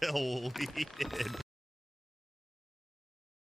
deleted.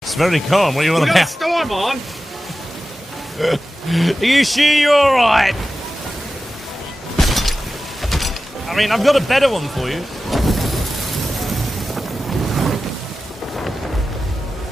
It's very calm. What do you want We to got a have? storm on. Are you sure you're alright? I mean, I've got a better one for you.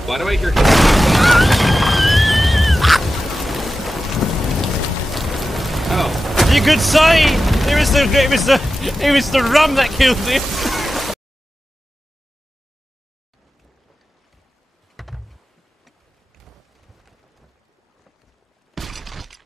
Why do I hear? Oh, You could say it was the it was the it was the rum that killed him.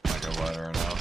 I go wide or no.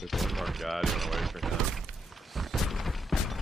There's one more god. You wanna wait for him?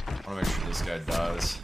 I wanna make sure this guy dies.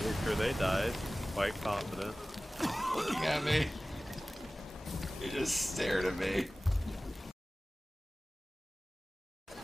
Pretty sure they died. Quite confident. Looking at me. He just stared at me.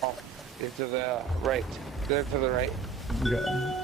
Go to the right. Go to the right. Hey,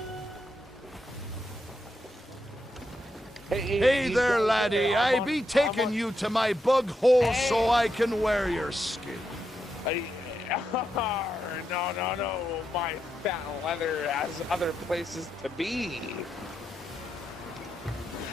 Hey there, laddie. I be taking you to my bug hole so I can wear your skin. No, no, no. My fat leather has other places to be.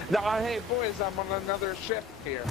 Now, hey, boys, I'm on another ship here.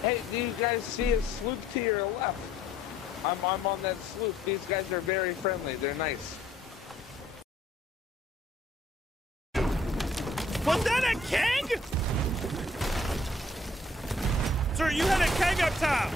Hey, do you guys see a sloop to your left? I'm, I'm on that sloop. These guys are very friendly. They're nice. Was that a keg? Sir, you had a keg up top.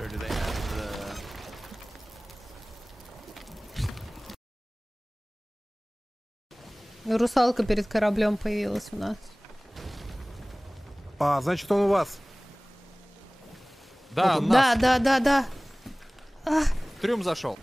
Or do they have the? Русалка перед кораблем появилась у нас. А, значит, он у вас. Да, он Да, да, да, да. В трюм зашел.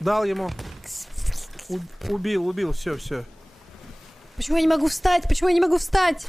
Дал ему. У- убил, убил, все, все. Почему я не могу встать? Почему я не могу встать?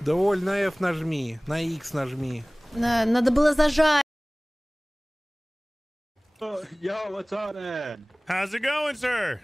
Доволь на F нажми, на X нажми. На- надо было зажать. Yo, what's on? How's it going, sir?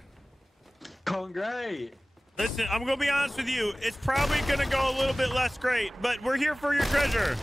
Going great. Listen, I'm gonna be honest with you. It's probably gonna go a little bit less great, but we're here for your treasure.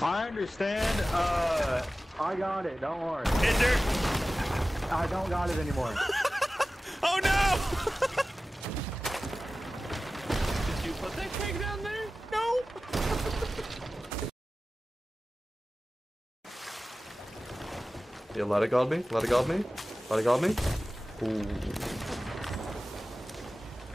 I understand. Uh, I got it. Don't worry. Is there? I don't got it anymore. Oh no! Did you put that keg down there? No! Yeah, let it guard me. Let it guard me. Let it guard me. Ooh.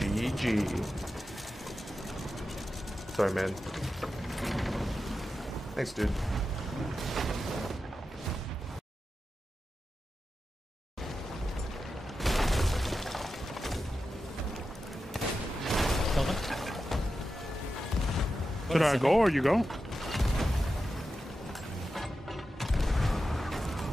GG. Sorry, man. Thanks, dude. Should I go or you go?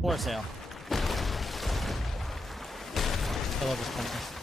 For sale. I love this princess.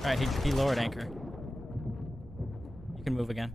Alright, he, he lowered anchor. You can move again.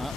Up.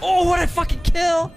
Oh, what a fucking kill!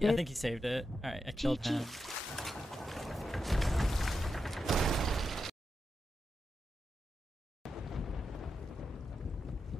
Yeah, I think he saved it. Alright, I killed him.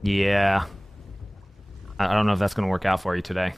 Yeah. I I don't know if that's going to work out for you today.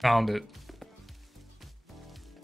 Found it.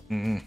Mm.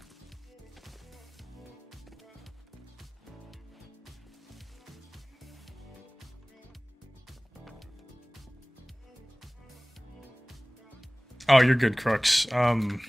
Oh, you're good, Crooks. Um,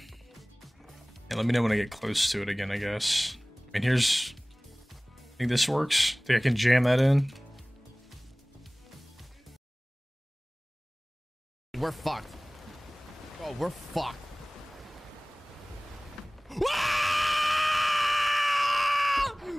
yeah, let me know when I get close to it again, I guess. And here's, I think this works. I think I can jam that in. We're fucked. Oh, we're fucked.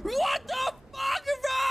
What the fuck, bro?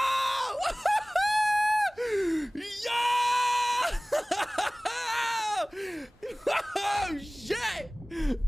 Yo! Oh shit!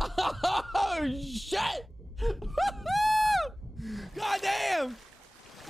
Oh shit! God damn!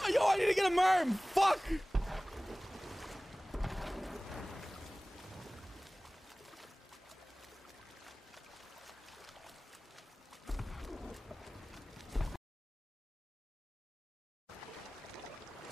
Oh, yo, I need to get a merm. Fuck!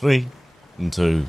Three, and two,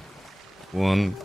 one.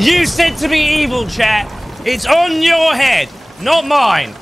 You said to be evil, chat. It's on your head, not mine.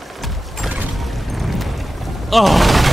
Oh.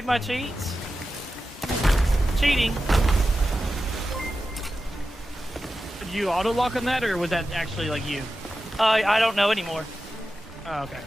To my cheats? Cheating. Did you auto lock on that, or was that actually like you? Uh, I don't know anymore. Oh, okay.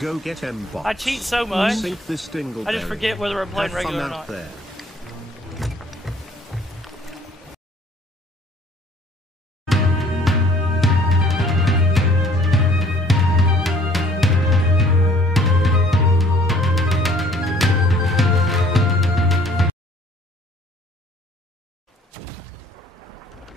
Go get M box. I cheat so much. Save this. I just forget whether I'm playing Have fun regular or not. there.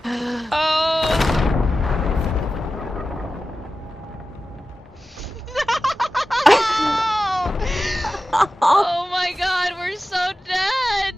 Oh. Oh. oh my god, we're so dead!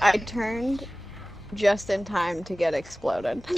I turned just in time to get exploded.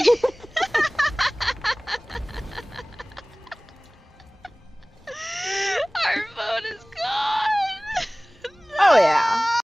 Our phone is gone! oh yeah.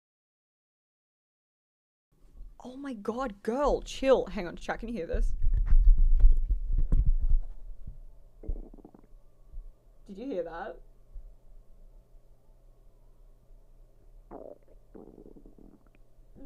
Oh my god, girl, chill. Hang on, chat, can you hear this? Did you hear that?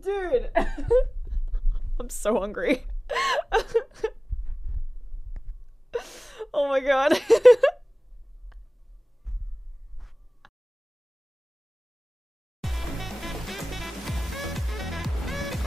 Dude! I'm so hungry. oh my god.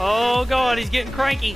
Oh god, he's getting cranky.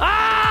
Ah!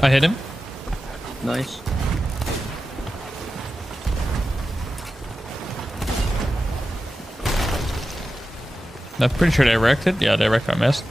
I hit him. Nice. I'm pretty sure they wrecked it. Yeah, they wrecked I missed.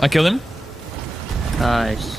I killed him. Nice.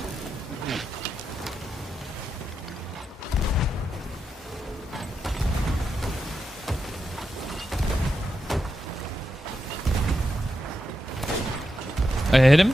I hit him.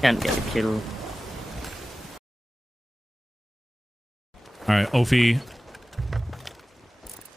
Can't get a kill. All right, Ophi.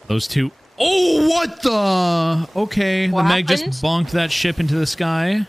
Those two. Oh, what the? Okay, What the Meg happened? just bonked that ship into the sky.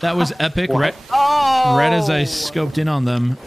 That was oh. epic. What? Right, Oh. right as I oh. scoped in on them.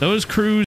Those crews.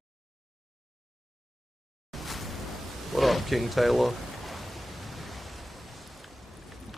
What up, King Taylor?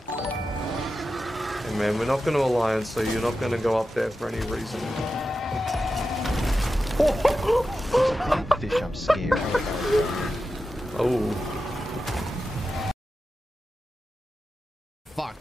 Hey man, we're not gonna alliance, so you're not gonna go up there for any reason. Fish, I'm scared. Oh. Fucked.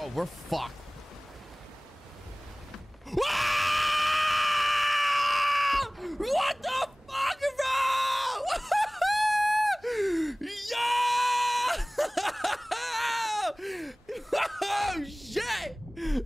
Oh, we're fucked.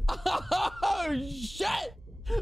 Oh shit!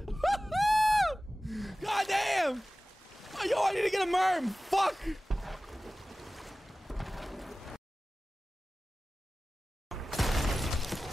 God damn! Oh, yo, I need to get a merm. Fuck!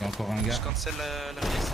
encore un gars. Je cancel la, la pièce.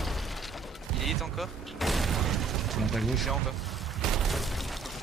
Il est hit encore Tu montes à gauche. Il est en bas.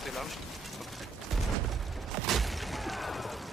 Côté large.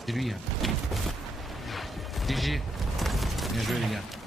C'est lui. hein. DG. Bien joué, les gars.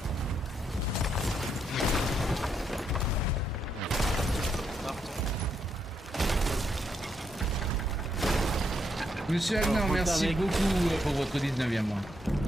Monsieur Agnan, merci beaucoup euh, pour votre 19e mois.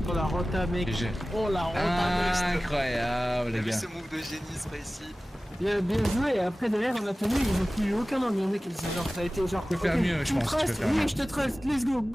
Oh la rota, mec. Oh la rota, mec. Incroyable, les vu gars. ce move de génie, Spicy Bien, bien joué, et après derrière on a tenu, ils ont plus eu aucun angle, mec, genre, ça a été genre... Tu peux faire mieux, je pense, tu peux Oui, je te trust, let's go.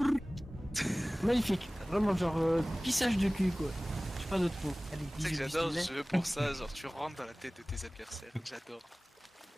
Magnifique, vraiment genre, euh, pissage de cul, quoi. Je sais pas d'autres mots. Allez, Tu sais que j'adore ce jeu pour ça, genre tu rentres dans la tête de tes adversaires. J'adore.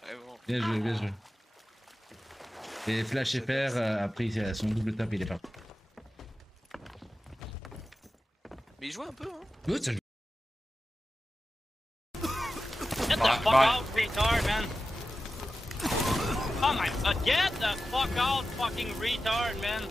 Vraiment. Bien joué, bien joué. Et Flash FR euh, a pris son double top, il est parti. Mais il joue un peu, hein. Good, ça joue. Get the fuck out, retard, man. Oh my god, get the fuck out, fucking retard, man.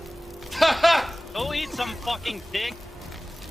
Go eat some fucking dick.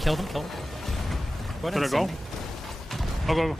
Killed him, killed him. Go Should I go? I'll go. go.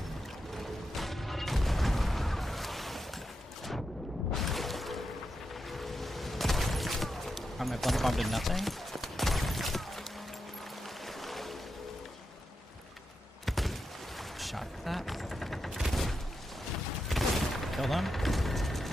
My blunder bomb did nothing. Shot that. Kill them.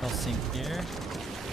They'll sink here.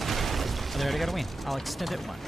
Oh, they already got a win. I'll extend it one.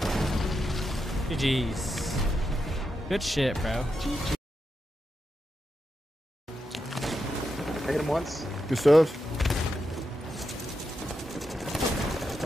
GG's. Good shit, bro. I hit him once. Good stuff.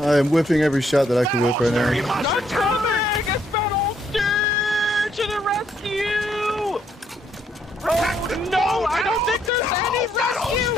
I am whipping every shot that I can whip right now. Not coming! It's been to the rescue! Oh no, I don't think there's any rescue!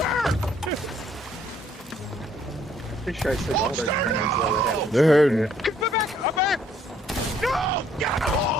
Pretty sure I said all their cannons they had They're hurting. Come back, I'm back! No! Get a Hulkster!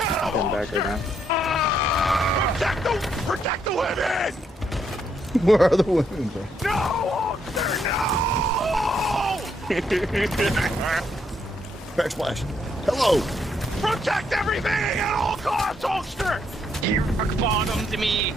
Get a I'm back right now. Ah! Protect the, protect the women! Where are the women, bro? No, Hulkster, no! Backsplash. Hello. protect everything at all costs, Hulkster! You rock bottom to me!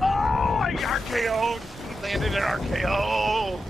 Oh, I RKO'd. Landed an RKO.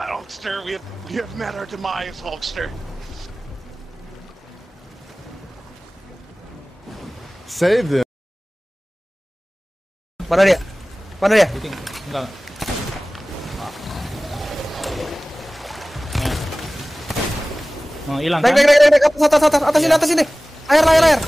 Hulkster, we have, we have met our demise, Hulkster. Save them. Mana dia? Mana dia? Enggak. Oh, hilang Naik, kan? naik, naik, naik, atas, atas, atas, atas sini, atas sini. Air, air, air.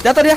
Jatuh dia.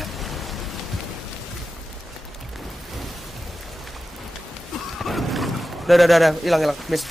Udah, udah, udah, udah, hilang, hilang, miss.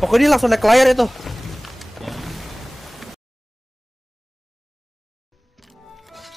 Pokoknya dia langsung naik ke layar itu.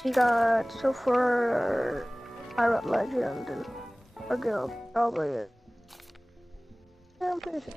She got so far Pirate Legend and a guild, probably it. Yeah, I'm pretty sure.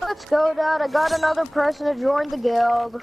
Let's go, Dad. I got another person to join the guild.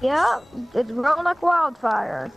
Yeah, it's growing like wildfire.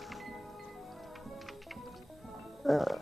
Ugh.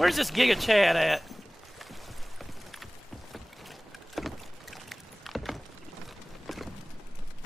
Where's this Giga Chad at?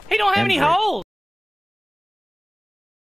He don't have any holes!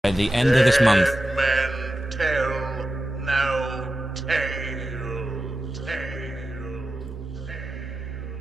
At the end of this month, Men tell no tale, tale.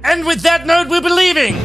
And with that note, we'll be leaving.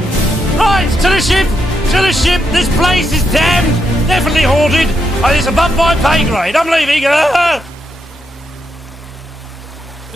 Right, to the ship, to the ship. This place is damned, definitely haunted. Oh, it's above my pay grade. I'm leaving.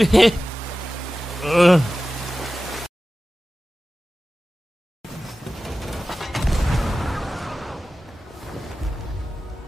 Ah! Ugh.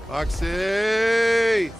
Oxy!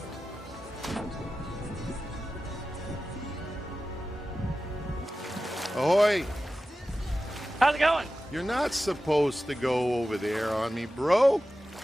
Ahoy! How's it going? You're not supposed to go over there on me, bro.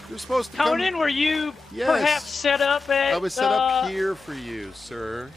You're supposed to come. Conan, were you Yes. perhaps set up at I was set up uh, here for you, sir.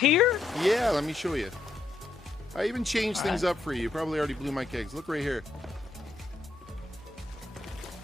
Here? Yeah, let me show you. I even changed things up for you. You probably already blew my kegs. Look right here.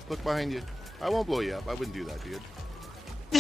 Look behind you. I won't blow you up. I wouldn't do that, dude.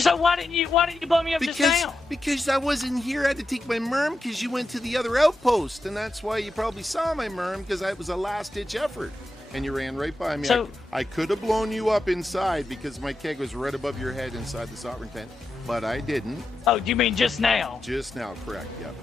So why didn't you why didn't you blow me up Because just now? because I wasn't here. I had to take my merm because you went to the other outpost, and that's why you probably saw my merm because it was a last ditch effort, and you ran right by me. So- I, I could have blown you up inside because my keg was right above your head inside the sovereign tent, but I didn't. Oh, you mean just now? Just now, correct? Yep.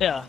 Yeah.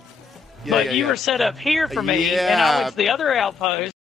Yeah, but yeah, you yeah. were set up here for me, and I was the other outpost.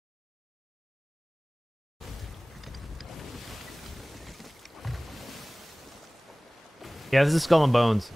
Yeah, this is Skull and Bones.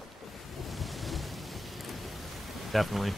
Definitely.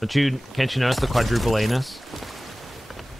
Don't you? Can't you notice the quadruple anus?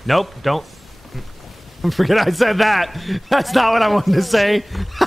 Nope. Don't. Forget I said that. That's not what I wanted to say.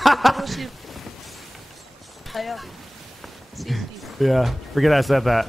yeah. Forget I said that.